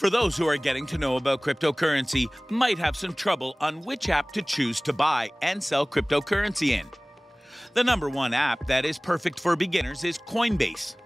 For those who are getting to know about cryptocurrency, might have some trouble on which app to choose to buy and sell cryptocurrency in. The number one app that is perfect for beginners is Coinbase.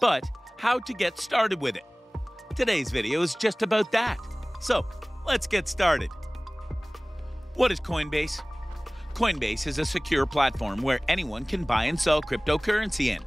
But how to get started with it? Today's video is just about that. So, let's get started. What is Coinbase? Coinbase is a secure platform where anyone can buy and sell cryptocurrency in.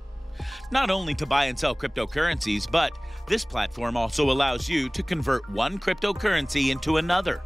Not only to buy and sell cryptocurrencies, but this platform also allows you to convert one cryptocurrency into another.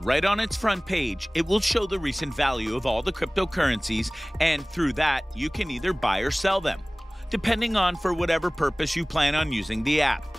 Right on its front page, it will show the recent value of all the cryptocurrencies, and through that, you can either buy or sell them, depending on for whatever purpose you plan on using the app.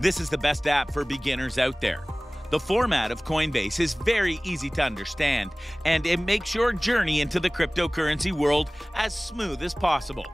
This is the best app for beginners out there. The format of Coinbase is very easy to understand, and it makes your journey into the cryptocurrency world as smooth as possible.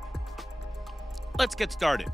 Let's get started.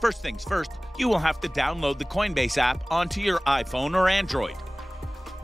First things first, you will have to download the Coinbase app onto your iPhone or Android.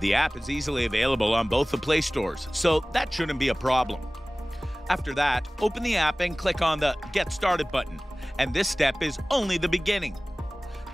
The app is easily available on both the Play stores, so that shouldn't be a problem. After that, open the app and click on the Get Started button, and this step is only the beginning.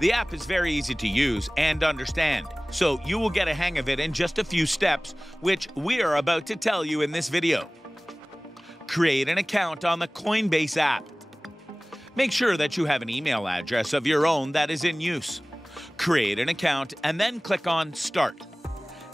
The app is very easy to use and understand, so you will get a hang of it in just a few steps, which we are about to tell you in this video. Create an account on the Coinbase app. Make sure that you have an email address of your own that is in use. Create an account and then click on Start.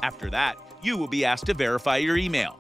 After that, you will be asked to verify your email.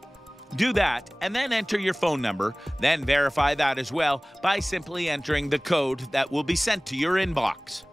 Do that and then enter your phone number, then verify that as well by simply entering the code that will be sent to your inbox.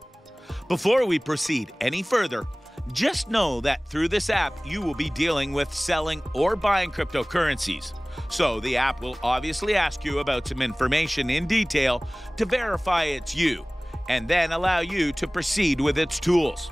Before we proceed any further, just know that through this app you will be dealing with selling or buying cryptocurrencies. So the app will obviously ask you about some information in detail to verify it's you, and then allow you to proceed with its tools.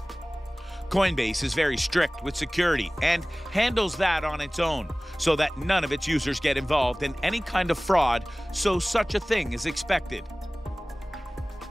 Coinbase is very strict with security and handles that on its own so that none of its users get involved in any kind of fraud, so such a thing is expected.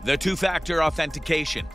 The two factor authentication.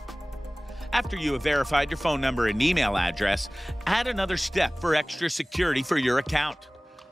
After you have verified your phone number and email address, add another step for extra security for your account.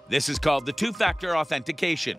This is called the two factor authentication.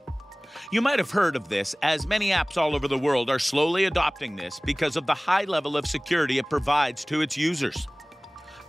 You might have heard of this, as many apps all over the world are slowly adopting this because of the high level of security it provides to its users.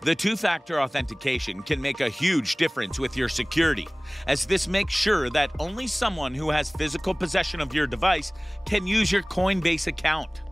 The two factor authentication can make a huge difference with your security, as this makes sure that only someone who has physical possession of your device can use your Coinbase account.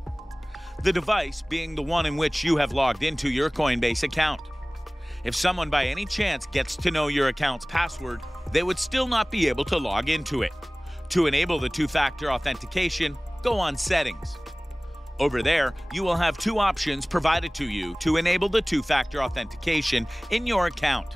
The device being the one in which you have logged into your Coinbase account. If someone by any chance gets to know your account's password, they would still not be able to log into it. To enable the two factor authentication, go on Settings. Over there, you will have two options provided to you to enable the two factor authentication in your account.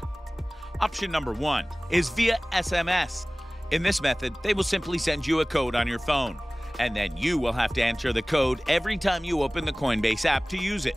Option number one is via SMS. In this method, they will simply send you a code on your phone, and then you will have to enter the code every time you open the Coinbase app to use it.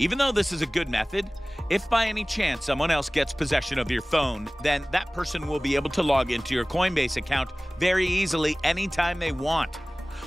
Even though this is a good method, if by any chance someone else gets possession of your phone, then that person will be able to log into your Coinbase account very easily anytime they want.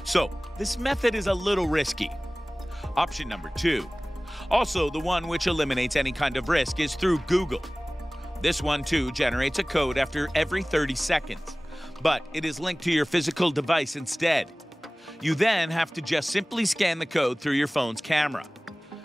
So, this method is a little risky. Option number two. Also, the one which eliminates any kind of risk is through Google. This one too generates a code after every 30 seconds, but it is linked to your physical device instead. You then have to just simply scan the code through your phone's camera.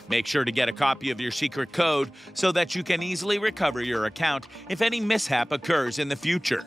Make sure to get a copy of your secret code so that you can easily recover your account if any mishap occurs in the future.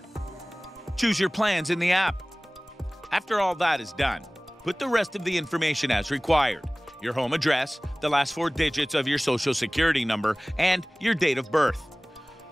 Choose your plans in the app. After all that is done, put the rest of the information as required your home address, the last four digits of your social security number, and your date of birth.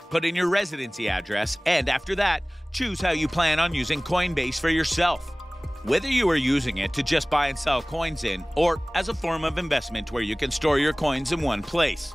Put in your residency address, and after that, choose how you plan on using Coinbase for yourself. Whether you are using it to just buy and sell coins in, or as a form of investment where you can store your coins in one place.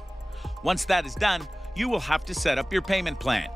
Once that is done, you will have to set up your payment plan.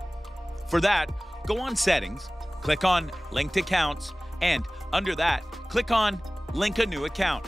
For that, go on Settings, click on Linked Accounts, and under that, click on Link a New Account.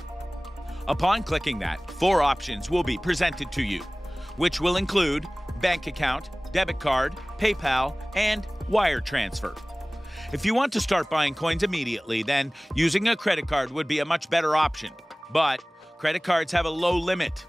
Upon clicking that, four options will be presented to you, which will include bank account, debit card, PayPal, and wire transfer. If you want to start buying coins immediately, then using a credit card would be a much better option. But credit cards have a low limit.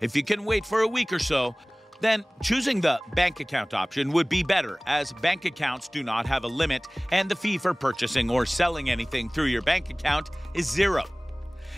If you can wait for a week or so, then choosing the bank account option would be better, as bank accounts do not have a limit and the fee for purchasing or selling anything through your bank account is zero.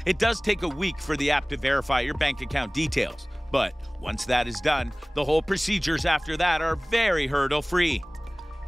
It does take a week for the app to verify your bank account details, But once that is done, the whole procedures after that are very hurdle free.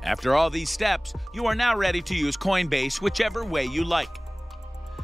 After all these steps, you are now ready to use Coinbase whichever way you like.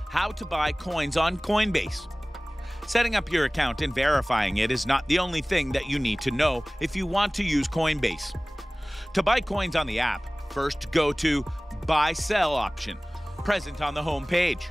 How to buy coins on Coinbase. Setting up your account and verifying it is not the only thing that you need to know if you want to use Coinbase. To buy coins on the app, first go to Buy Sell option, present on the home page.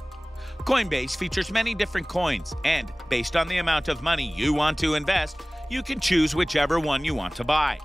Coinbase features many different coins, and based on the amount of money you want to invest, you can choose whichever one you want to buy.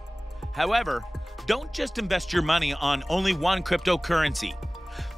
However, don't just invest your money on only one cryptocurrency.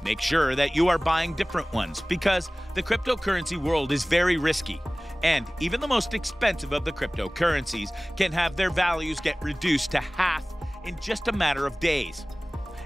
Make sure that you are buying different ones because the cryptocurrency world is very risky, and even the most expensive of the cryptocurrencies can have their values get reduced to half in just a matter of days.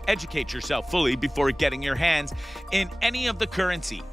Educate yourself fully before getting your hands in any of the currency.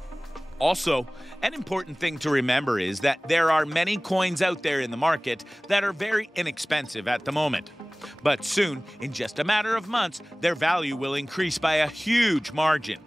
Also, an important thing to remember is that there are many coins out there in the market that are very inexpensive at the moment. But soon, in just a matter of months, their value will increase by a huge margin.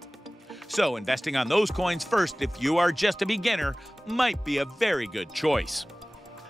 So, investing on those coins first if you are just a beginner might be a very good choice.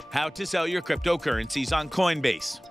How to sell your cryptocurrencies on Coinbase.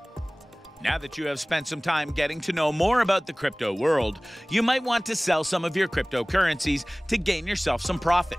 Now that you have spent some time getting to know more about the crypto world, you might want to sell some of your cryptocurrencies to gain yourself some profit.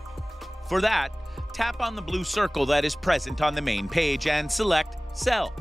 For that, tap on the blue circle that is present on the main page and select Sell.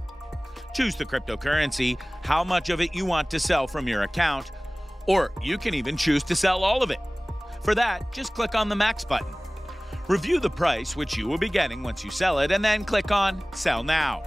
Choose the cryptocurrency, how much of it you want to sell from your account, or you can even choose to sell all of it. For that, just click on the Max button. Review the price, which you will be getting once you sell it, and then click on Sell Now.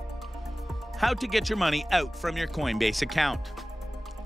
How to get your money out from your Coinbase account.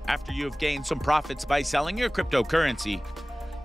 After you have gained some profits by selling your cryptocurrency,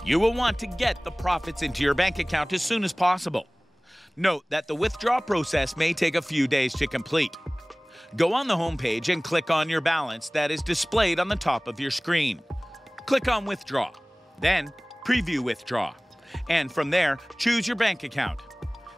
you will want to get the profits into your bank account as soon as possible. Note that the withdrawal process may take a few days to complete. Go on the home page and click on your balance that is displayed on the top of your screen. Click on Withdraw, then Preview Withdraw, and from there, choose your bank account.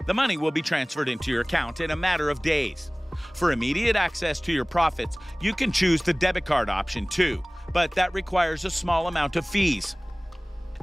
The money will be transferred into your account in a matter of days. For immediate access to your profits, you can choose the debit card option too, but that requires a small amount of fees.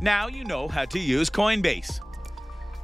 Now you know how to use Coinbase.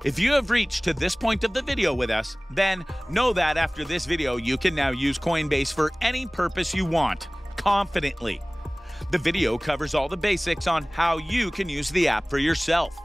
If you have reached to this point of the video with us, then know that after this video, you can now use Coinbase for any purpose you want, confidently. The video covers all the basics on how you can use the app for yourself.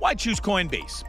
Why choose Coinbase?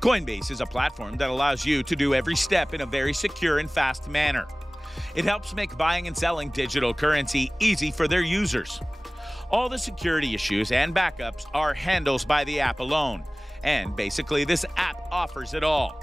Coinbase is a platform that allows you to do every step in a very secure and fast manner. It helps make buying and selling digital currency easy for their users. All the security issues and backups are handled by the app alone, and basically, this app offers it all.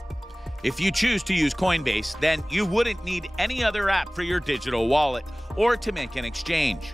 If you choose to use Coinbase, then you wouldn't need any other app for your digital wallet or to make an exchange.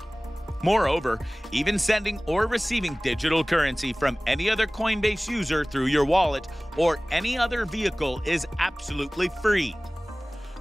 Moreover, even sending or receiving digital currency from any other Coinbase user through your wallet or any other vehicle is absolutely free.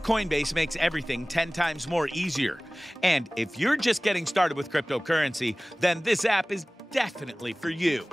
Coinbase makes everything 10 times more easier. And if you're just getting started with cryptocurrency, then this app is definitely for you.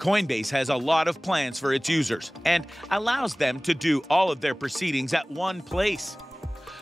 Coinbase has a lot of plans for its users and allows them to do all of their proceedings at one place.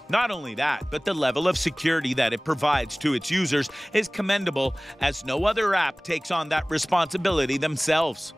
Not only that, but the level of security that it provides to its users is commendable, as no other app takes on that responsibility themselves.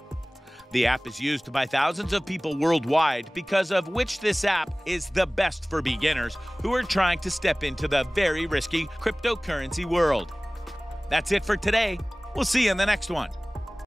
The app is used by thousands of people worldwide, because of which this app is the best for beginners who are trying to step into the very risky cryptocurrency world. That's it for today. We'll see you in the next one.